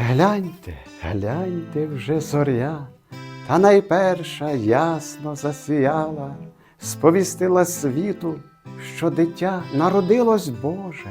Гляньте, гляньте вже зоря, та найперша ясно засіяла, сповістила світу, що дитя народилось Боже,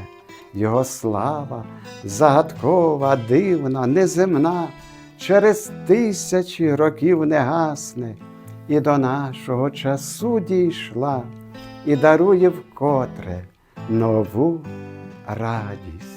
його слава загадкова, дивна, неземна, через тисячі років не гасне, і до нашого часу дійшла, і дарує вкотре нову радість.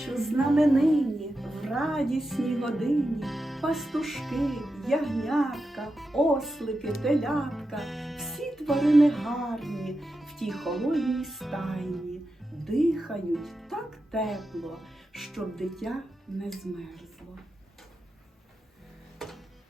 Бачу знаменині в радісній годині пастушки, ягнятка, ослики, телятка, всі тварини гарні в тій холодній стайні, дихають так тепло, щоб дитя не змерзло.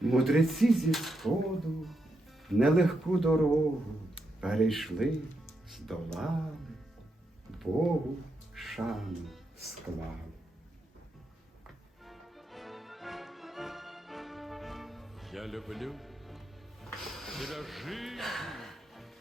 Мудреці зі сходу нелегку дорогу перейшли, здолали, Богу шану склали. Я люблю тебя жизнь,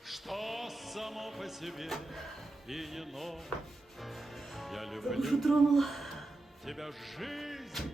что само по себе и не ново. Я люблю тронула. тебя жизнь,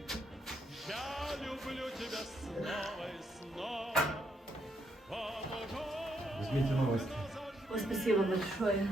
я люблю тебя снова и снова. Возьмите новости. Ой, спасибо большое.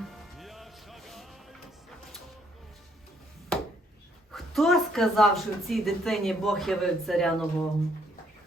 Сказав, що в цій дитині Бог явив царя нового?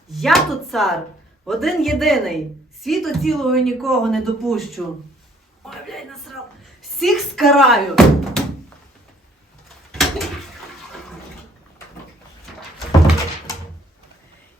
Я тут цар, один єдиний. Світу цілого нікого не допущу. Ой, блядь, насрав. Всіх скараю.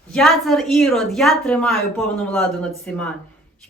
Я цар Ірод, я тримаю повну владу над всіма.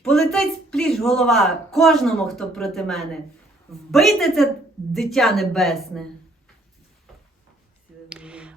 Полетить пліч голова кожному, хто проти мене. Вбийте це дитя небесне.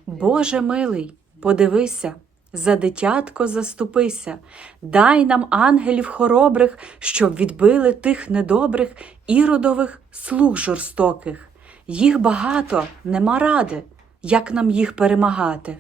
Боже милий, подивися, за дитятко заступися, дай нам ангелів хоробрих, щоб відбили тих недобрих іродових слуг жорстоких. Їх багато, нема ради, як нам їх перемагати.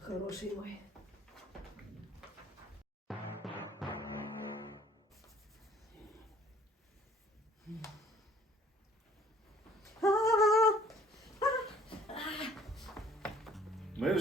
Хороший мой.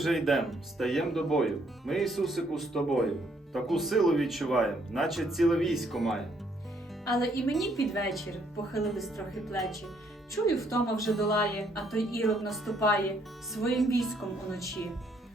Вже йдемо, стаєм до бою. Ми, Ісусику, з тобою. Таку силу відчуваємо, наче ціле військо маємо. Але і мені під вечір похилились трохи плечі. Чую, втома вже долає, а той ірод наступає своїм військом уночі.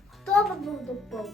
Хто би був до помочі?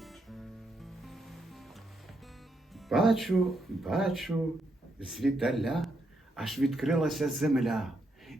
Бачу, бачу, звіддаля аж відкрилася земля.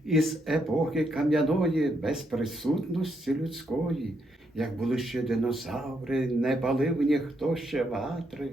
Із епохи кам'яної без присутності людської, як були ще динозаври, не палив ніхто ще ватри.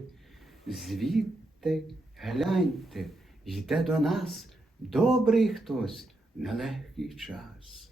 Звідти гляньте, йде до нас добрий хтось нелегкий час.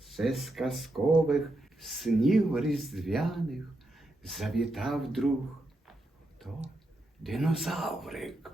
Це з казкових снів різдвяних завітав друг. Хто? Динозаврик.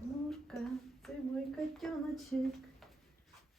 Мурка, ты мой котеночек.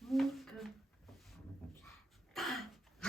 Мурка.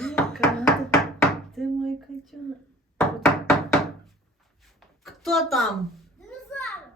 Мурка, ты мой котенок. Кто там? Динозавр.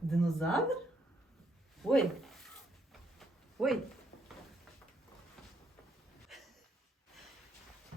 Динозавр? Ой. Ой.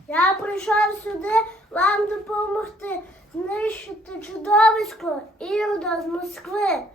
Я прийшов сюди вам допомогти знищити чудовисько Ірода з Москви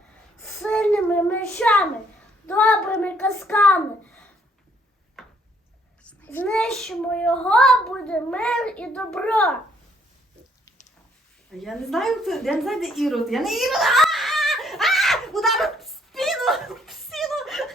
з сильними мечами, добрими казками. Знищимо його, буде мир і добро. А Я не знаю, хто, я не знаю, де Ірод. Я не Ірод. А! А! Удар в спину! В спину!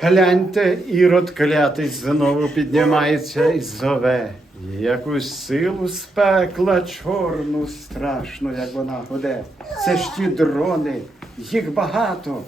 Гляньте, ірод клятий знову піднімається і зове. Якусь силу з пекла чорну, страшну, як вона гуде. Це ж ті дрони, їх багато.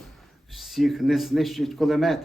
Всіх не знищить кулемет.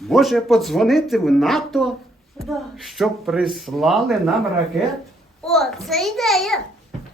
Може подзвонити в НАТО, Да. щоб прислали нам ракет? О, це ідея.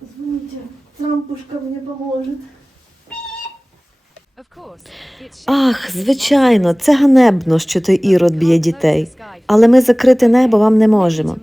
Извините, трампушка мне поможет. Ах, звичайно, це ганебно, що той ірод б'є дітей. Але ми закрити небо вам не можемо.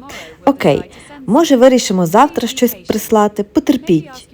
Окей, може вирішимо завтра щось прислати. Потерпіть.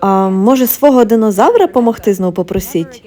А може свого динозавра помогти знов попросіть?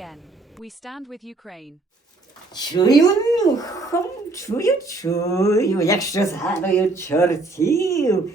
Чую нюхом, чую, чую, якщо згадую чортів,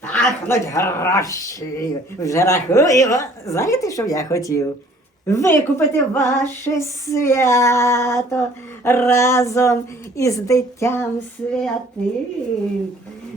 пахнуть гроші. Вже рахую. Знаєте, що я хотів? Викупити ваше свято разом із дитям святим.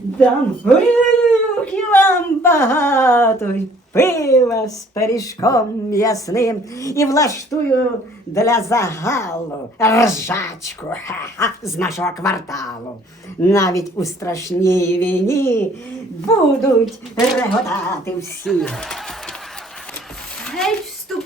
Дам горілки вам багато, й пива з пиріжком ясним і влаштую для загалу ржачку ха-ха, з нашого кварталу. Навіть у страшній війні будуть реготати всі.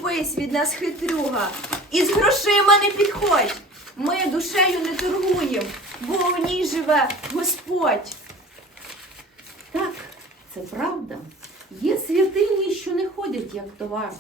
Вступись від нас, хитрюга, і з грошима не підходь. Ми душею не торгуєм, бо у ній живе Господь. Так, це правда. Є святині, що не ходять як товар,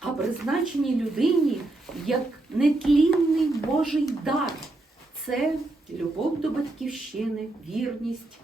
а призначені людині як нетлінний Божий дар. Це любов до батьківщини, вірність,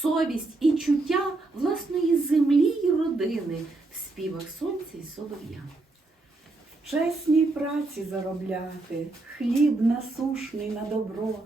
совість і чуття власної землі й родини в співах сонця і солов'я. Чесній праці заробляти, хліб насушний на добро,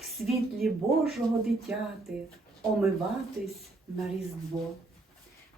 в світлі Божого дитяти, омиватись на Різдво.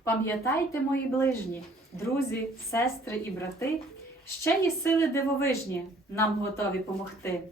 Пам'ятайте, мої ближні, друзі, сестри і брати, ще є сили дивовижні нам готові помогти.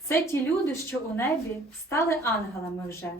Це ті люди, що у небі стали ангелами вже,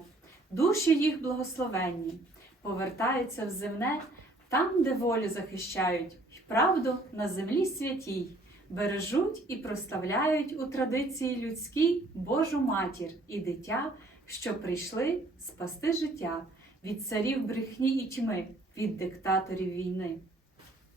душі їх благословенні, повертаються в земне там, де волю захищають, правду на землі святій, бережуть і проставляють у традиції людській Божу матір і дитя, що прийшли спасти життя від царів брехні і тьми, від диктаторів війни.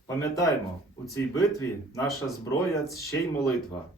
Пам'ятаймо, у цій битві наша зброя ще й молитва.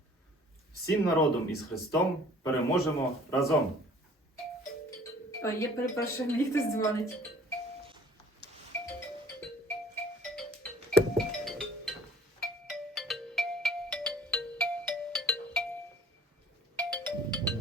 Всім народом із Христом переможемо разом. Я перепрошую, мені хтось дзвонить.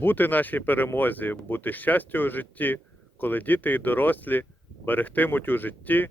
Бути нашій перемозі, бути щастю у житті, коли діти і дорослі берегтимуть у житті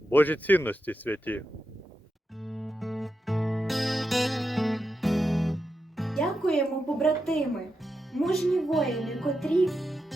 Божі цінності святі. Дякуємо, побратими, мужні воїни, котрі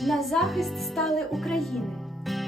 на захист стали України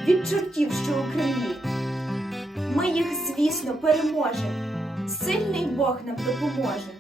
від чортів, що у Кремлі. Ми їх, звісно, переможемо. Сильний Бог нам допоможе.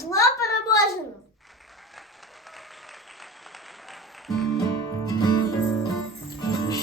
Зло переможено.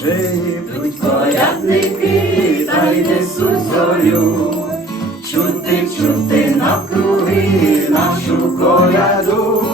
Живуть колядники, та й несуть зорю, чути, чути навкруги нашу коляду,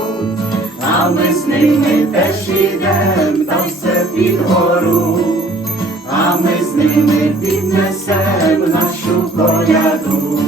а ми з ними теж ідем, та все під гору, а ми з ними піднесем нашу коляду,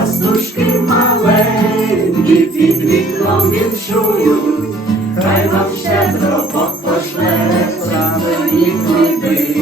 пастушки маленькі під вікном віншують, хай вам щедро Бог пошле правильні плоди.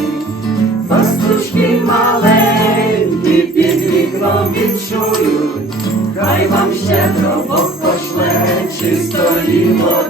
Пастушки маленькі під вікном віншують, хай вам щедро Бог пошле чистої води.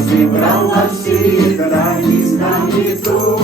Зібрала всіх радість нам і тут.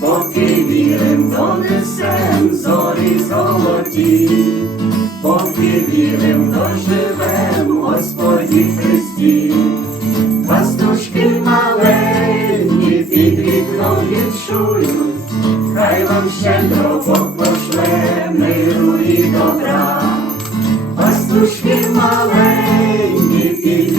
Поки вірим, донесем зорі золоті, поки вірим, доживем, Господі Христі, пастушки маленькі під вікном відчують, хай вам щедро Бог